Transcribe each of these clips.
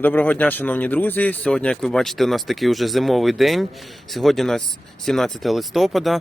Доброго дня, шановні друзі. Сьогодні, як ви бачите, у нас такий уже зимовий день. Сьогодні у нас 17 листопада.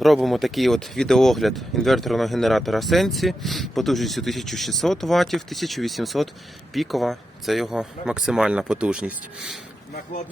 Робимо такий от відеоогляд інверторного генератора Sensi потужністю 1600 Вт, 1800 пікова. Це його максимальна потужність.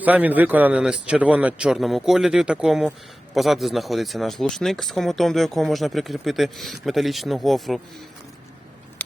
Сам він виконаний на червоно-чорному кольорі такому. Позаду знаходиться наш глушник з хомутом, до якого можна прикріпити металічну гофру.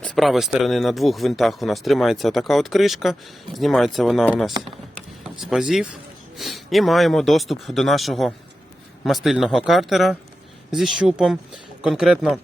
З правої сторони на двох винтах у нас тримається така от кришка. Знімається вона у нас з пазів. І маємо доступ до нашого мастильного картера зі щупом. Конкретно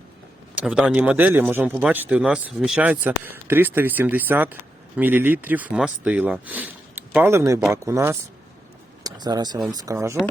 в даній моделі можемо побачити, у нас вміщається 380 мл мастила. Паливний бак у нас, зараз я вам скажу,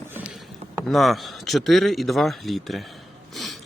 на 4,2 літри.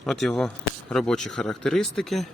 От його робочі характеристики.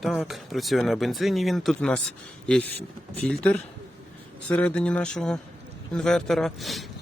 Так, працює на бензині він. Тут у нас є фільтр всередині нашого інвертора.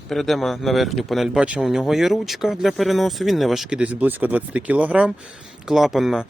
Перейдемо на верхню панель. Бачимо, у нього є ручка для переносу. Він не важкий, десь близько 20 кг. Клапанна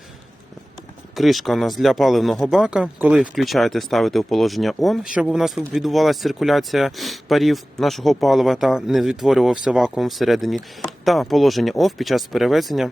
кришка у нас для паливного бака. Коли включаєте, ставите в положення ON, щоб у нас відбувалася циркуляція парів нашого палива та не відтворювався вакуум всередині. Та положення OFF під час перевезення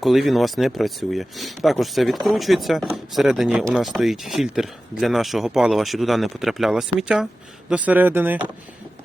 коли він у вас не працює. Також все відкручується. Всередині у нас стоїть фільтр для нашого палива, щоб туди не потрапляло сміття до.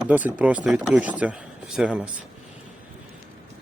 Досить просто відкручується все у нас.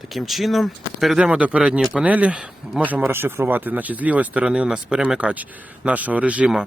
Таким чином, перейдемо до передньої панелі. Можемо розшифрувати. Значить, з лівої сторони у нас перемикач нашого режиму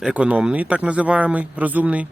економний, так називаємий, розумний.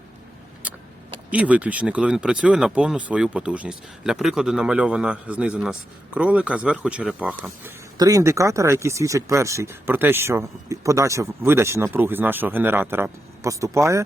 І виключений, коли він працює на повну свою потужність. Для прикладу, намальована знизу нас кролика, зверху черепаха. Три індикатора, які свідчать перший про те, що подача видача напруги з нашого генератора поступає.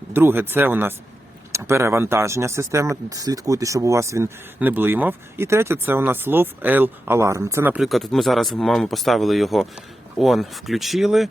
Друге, це у нас перевантаження системи. Слідкуйте, щоб у вас він не блимав. І третє, це у нас Love L Alarm. Це, наприклад, ми зараз маємо поставили його on, включили.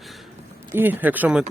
І якщо ми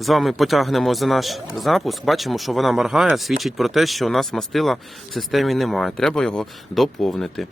з вами потягнемо за наш запуск, бачимо, що вона моргає, свідчить про те, що у нас мастила в системі немає. Треба його доповнити.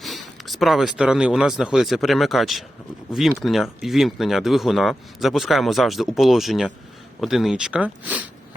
З правої сторони у нас знаходиться перемикач вімкнення вімкнення двигуна. Запускаємо завжди у положення одиничка.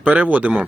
Переводимо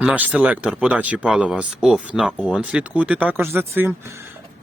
наш селектор подачі палива з OFF на ON. Слідкуйте також за цим.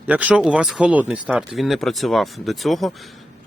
Якщо у вас холодний старт, він не працював до цього,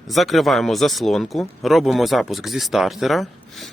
закриваємо заслонку, робимо запуск зі стартера,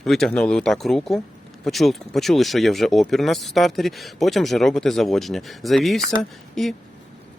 витягнули отак руку, почули, почули, що є вже опір у нас в стартері, потім вже робите заводження. Завівся і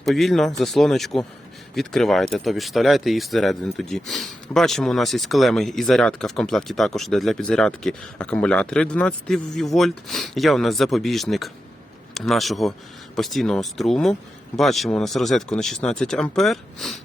повільно заслоночку відкриваєте, тобі ж вставляєте її всередину тоді. Бачимо, у нас є клеми і зарядка в комплекті також йде для підзарядки акумулятори 12 вольт. Є у нас запобіжник нашого постійного струму. Бачимо у нас розетку на 16 ампер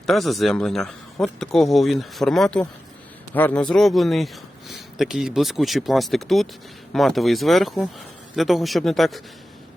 та заземлення. От такого він формату. Гарно зроблений. Такий блискучий пластик тут, матовий зверху, для того, щоб не так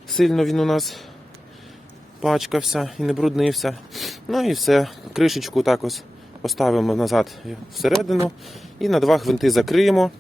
сильно він у нас пачкався і не бруднився. Ну і все. Кришечку так ось поставимо назад всередину і на два гвинти закриємо.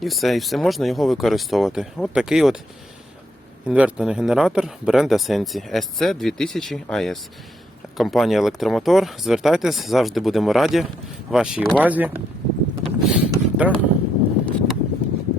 І все, і все можна його використовувати. От такий от інверторний генератор бренда Sensi SC 2000 AS. Компанія Електромотор. Звертайтесь, завжди будемо раді вашій увазі та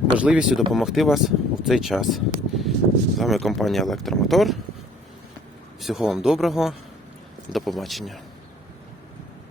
можливістю допомогти вас у цей час. З вами компанія Електромотор. Всього вам доброго. До побачення.